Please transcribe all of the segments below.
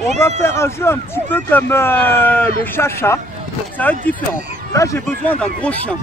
on va faire un jeu un petit peu comme euh, le chacha. Ça va être différent. Là, j'ai besoin d'un gros chien.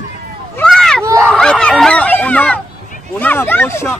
On a, un gros chien.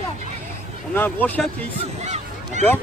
On a un gros chien qui est ici. D'accord?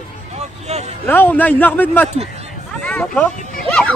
Là, on a une armée de matous. D'accord?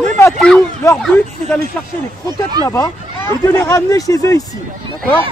Les matous, leur but, c'est d'aller chercher les croquettes là-bas et de les ramener chez eux ici. D'accord?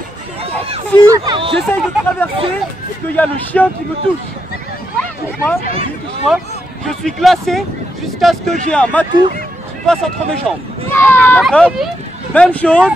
Si j'essaye de traverser et qu'il y a le chien qui me touche, touche-moi, touche-moi, je suis glacé jusqu'à ce que j'ai un matou qui passe entre mes jambes. D'accord Même chose,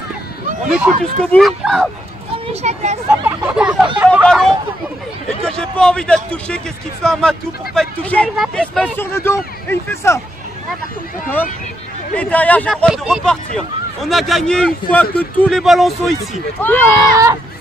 on écoute jusqu'au bout. un ballon et que j'ai pas envie d'être touché, qu'est-ce qu'il fait un matou pour pas être touché Il se met sur le dos et il fait ça. D'accord Et derrière, j'ai le droit de repartir. On a gagné une fois que tous les ballons sont ici.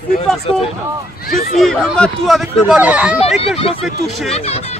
Si par contre, je suis le matou avec le ballon et que je me fais toucher,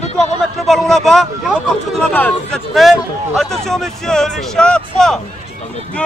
je dois remettre le ballon là-bas et repartir de la balle. Vous êtes prêts? Attention messieurs, les chats, 3, 2,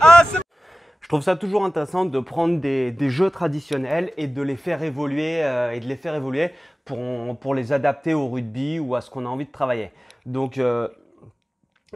1, c'est je trouve ça toujours intéressant de prendre des, jeux traditionnels et de les faire évoluer euh, et de les faire évoluer pour, pour, les adapter au rugby ou à ce qu'on a envie de travailler. Donc euh,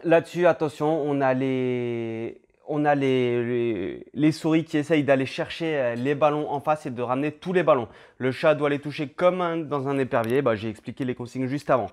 là-dessus, attention, on a les, on a les, souris qui essayent d'aller chercher euh, les ballons en face et de ramener tous les ballons. Le chat doit les toucher comme dans un épervier. Bah, J'ai expliqué les consignes juste avant.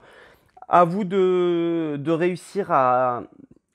À vous de, de réussir à,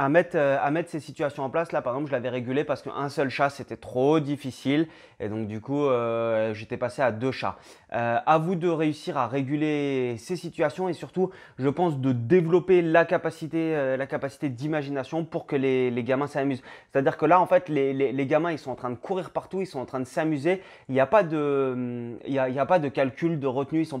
à mettre, euh, à mettre ces situations en place. Là, par exemple, je l'avais régulé parce qu'un seul chat, c'était trop difficile. Et donc, du coup, euh, j'étais passé à deux chats. Euh, à vous de réussir à réguler ces situations et surtout, je pense, de développer la capacité, capacité d'imagination pour que les, les gamins s'amusent. C'est-à-dire que là, en fait, les, les, les, gamins, ils sont en train de courir partout, ils sont en train de s'amuser. Il n'y a, pas de, y a, y a pas de calcul, de retenue. Ils sont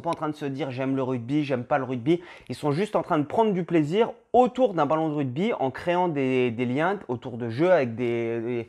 pas en train de se dire j'aime le rugby, j'aime pas le rugby. Ils sont juste en train de prendre du plaisir autour d'un ballon de rugby en créant des, liens autour de jeux avec des,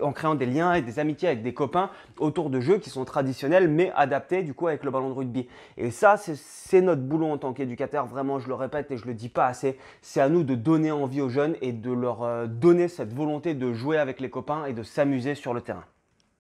en créant des liens et des amitiés avec des copains autour de jeux qui sont traditionnels mais adaptés du coup avec le ballon de rugby. Et ça, c'est notre boulot en tant qu'éducateur. Vraiment, je le répète et je le dis pas assez. C'est à nous de donner envie aux jeunes et de leur euh, donner cette volonté de jouer avec les copains et de s'amuser sur le terrain.